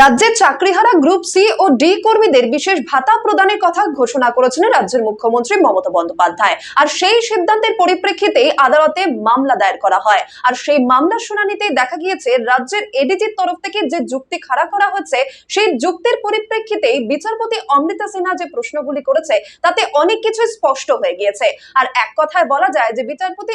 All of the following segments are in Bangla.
রাজ্যের চাকরিহারা গ্রুপ সি ও ডি কর্মীদের বিশেষ ভাতা প্রদানের কথা ঘোষণা করেছেন রাজ্যের মুখ্যমন্ত্রী মমতা বন্দ্যোপাধ্যায়। আর সেই সিদ্ধান্তের পরিপ্রেক্ষিতে আদালতে মামলা দায়ের করা হয়। আর সেই মামলার শুনানিতে দেখা গিয়েছে, রাজ্যের এডিজির তরফ থেকে যে যুক্তি খাড়া করা হচ্ছে, সেই যুক্তির পরিপ্রেক্ষিতে বিচারপতি অমৃতা সিনহা যে প্রশ্নগুলি করেছে, তাতে অনেক কিছু স্পষ্ট হয়ে গিয়েছে। আর এক কথায় বলা যায় যে বিচারপতি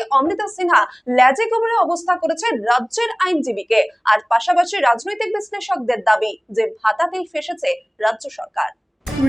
অমৃতা সিনহা ল্যাজে গোবরে অবস্থা করেছে রাজ্যের আইনজীবীকে। আর পাশাপাশি রাজনৈতিক বিশ্লেষকদের দাবি যে ভাতাতেই ফেসেছে রাজ্য সরকার।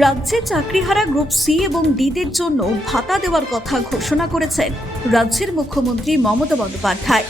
রাজ্যে চাকরিহারা গ্রুপ সি এবং ডিদের জন্য ভাতা দেওয়ার কথা ঘোষণা করেছেন রাজ্যের মুখ্যমন্ত্রী মমতা বন্দ্যোপাধ্যায়।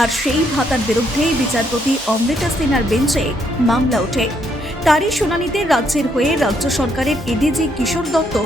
আর সেই ভাতার বিরুদ্ধেই বিচারপতি অমৃতা সিনহার বেঞ্চে মামলা ওঠে। তারই শুনানিতে রাজ্যের হয়ে রাজ্য সরকারের এডিজি কিশোর দত্ত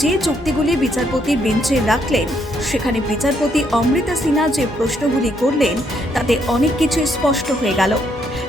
যে যুক্তিগুলি বিচারপতির বেঞ্চে রাখলেন, সেখানে বিচারপতি অমৃতা সিনহা যে প্রশ্নগুলি করলেন, তাতে অনেক কিছু স্পষ্ট হয়ে গেল।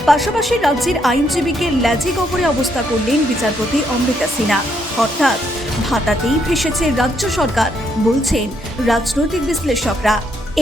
পাশাপাশি রাজ্যের আইনজীবীকে ল্যাজি গবরে অবস্থা করলেন বিচারপতি অমৃতা সিনহা। অর্থাৎ ভাতাতেই ফেসেছে রাজ্য সরকার, বলছেন রাজনৈতিক বিশ্লেষকরা।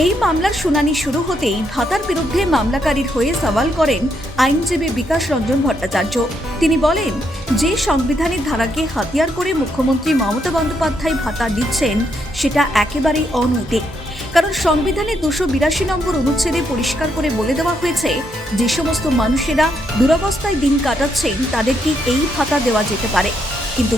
এই মামলার শুনানি শুরু হতেই ভাতার বিরুদ্ধে মামলাকারীর হয়ে সওয়াল করেন আইনজীবী বিকাশ রঞ্জন ভট্টাচার্য। তিনি বলেন, যে সংবিধানের ধারাকে হাতিয়ার করে মুখ্যমন্ত্রী মমতা বন্দ্যোপাধ্যায় ভাতা দিচ্ছেন, সেটা একেবারেই অনৈতিক। কারণ সংবিধানের দুশো বিরাশি নম্বর অনুচ্ছেদে পরিষ্কার করে বলে দেওয়া হয়েছে, যে সমস্ত মানুষেরা দুরবস্থায় দিন কাটাচ্ছেন, তাদেরকে এই ভাতা দেওয়া যেতে পারে। কিন্তু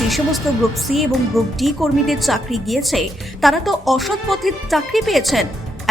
যে সমস্ত গ্রুপ সি এবং গ্রুপ ডি কর্মীদের চাকরি গিয়েছে, তারা তো অসৎ পথে চাকরি পেয়েছেন।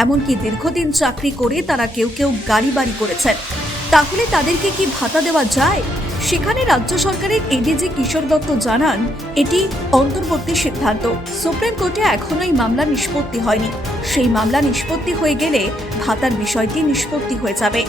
এমনকি দীর্ঘদিন চাকরি করে তারা কেউ কেউ গাড়ি বাড়ি করেছেন। তাহলে তাদেরকে কি ভাতা দেওয়া যায়? সেখানে রাজ্য সরকারের এডিজি কিশোর দত্ত জানান, এটি অন্তর্বর্তী সিদ্ধান্ত। সুপ্রিম কোর্টে এখনও এই মামলা নিষ্পত্তি হয়নি। সেই মামলা নিষ্পত্তি হয়ে গেলে ভাতার বিষয়টি নিষ্পত্তি হয়ে যাবে।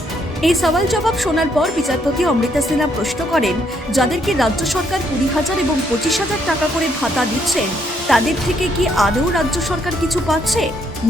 এই সওয়াল জবাব শোনার পর বিচারপতি অমৃতা সিনহা প্রশ্ন করেন, যাদেরকে রাজ্য সরকার কুড়ি হাজার এবং পঁচিশ হাজার টাকা করে ভাতা দিচ্ছেন, তাদের থেকে কি আদৌ রাজ্য সরকার কিছু পাচ্ছে?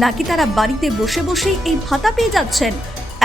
নাকি তারা বাড়িতে বসে বসেই এই ভাতা পেয়ে যাচ্ছেন?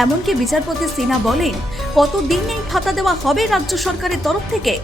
এমনকি বিচারপতি সিনহা বলেন, কতদিন এই ভাতা দেওয়া হবে রাজ্য সরকারের তরফ থেকে?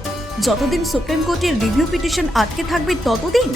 যতদিন সুপ্রিম কোর্টের রিভিউ পিটিশন আটকে থাকবে ততদিন?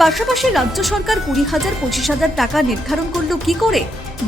পাশাপাশি রাজ্য সরকার কুড়ি হাজার পঁচিশ হাজার টাকা নির্ধারণ করল কি করে?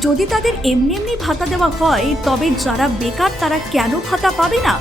যদি তাদের এমনি এমনি ভাতা দেওয়া হয়, তবে যারা বেকার তারা কেন ভাতা পাবে না?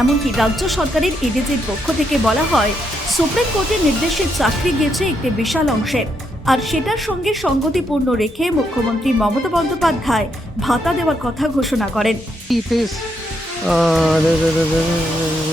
এমনকি রাজ্য সরকারের এডিজির পক্ষ থেকে বলা হয়, সুপ্রিম কোর্টের নির্দেশে চাকরি গিয়েছে একটি বিশাল অংশের আর সেটার সঙ্গে সঙ্গতিপূর্ণ রেখে মুখ্যমন্ত্রী মমতা বন্দ্যোপাধ্যায় ভাতা দেওয়ার কথা ঘোষণা করেন।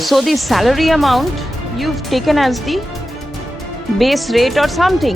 So the salary amount you've taken as the base rate or something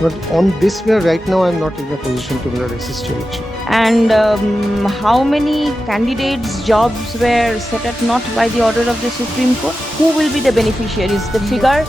but on this where right now I'm not in a position to resist election. And um, how many candidates' jobs were set at naught by the order of the Supreme Court? Who will be the beneficiaries? The figure.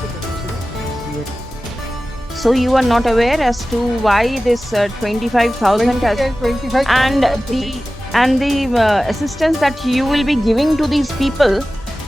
So you are not aware as to why this uh, 25,000 has 25 and the and the uh, assistance that you will be giving to these people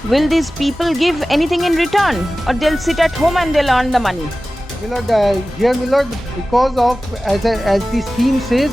will these people give anything in return or they'll sit at home and they'll earn the money Millard, uh, here Millard, because of as a, as the scheme says,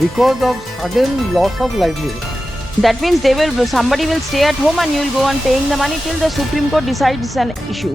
because of sudden loss of livelihood. that means they will somebody will stay at home and you will go on paying the money till the supreme court decides an issue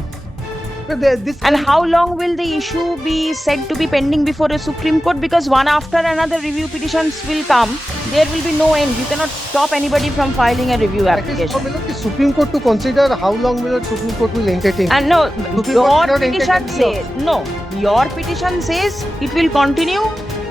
this and how long will the issue be said to be pending before a supreme court because one after another review petitions will come there will be no end you cannot stop anybody from filing a review that is application Millard, the Supreme Court to consider how long Millard Supreme Court will entertain. And no, Supreme your petition says no. Your petition says it will continue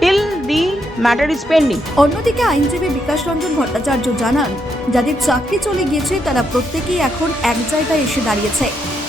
till the matter is pending. অন্যদিকে আইনজীবী বিকাশ রঞ্জন ভট্টাচার্য জানান যাদের চাকরি চলে গিয়েছে তারা প্রত্যেকেই এখন এক জায়গায় এসে দাঁড়িয়েছে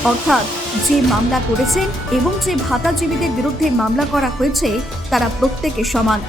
অর্থাৎ যে মামলা করেছেন এবং যে ভাতাজীবীদের বিরুদ্ধে মামলা করা হয়েছে, তারা প্রত্যেকে সমান।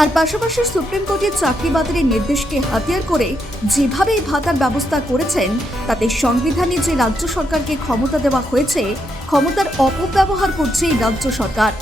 আর পাশাপাশি সুপ্রিম কোর্টের চাকরি বাতিলের নির্দেশকে হাতিয়ার করে যেভাবে ভাতার ব্যবস্থা করেছেন, তাতে সংবিধানে যে রাজ্য সরকারকে ক্ষমতা দেওয়া হয়েছে, ক্ষমতার অপব্যবহার করছে এই রাজ্য সরকার।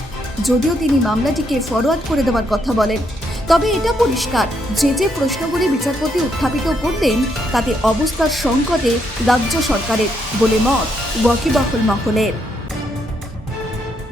যদিও তিনি মামলাটিকে ফরওয়ার্ড করে দেওয়ার কথা বলেন তবে এটা পরিষ্কার। যে যে প্রশ্নগুলি বিচারপতি উত্থাপিত করতেন, তাতে অবস্থার সংকটে রাজ্য সরকারের বলে মত ওয়াকিবহুল মহলের।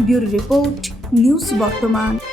ব্যুরো রিপোর্ট, নিউজ বর্তমান।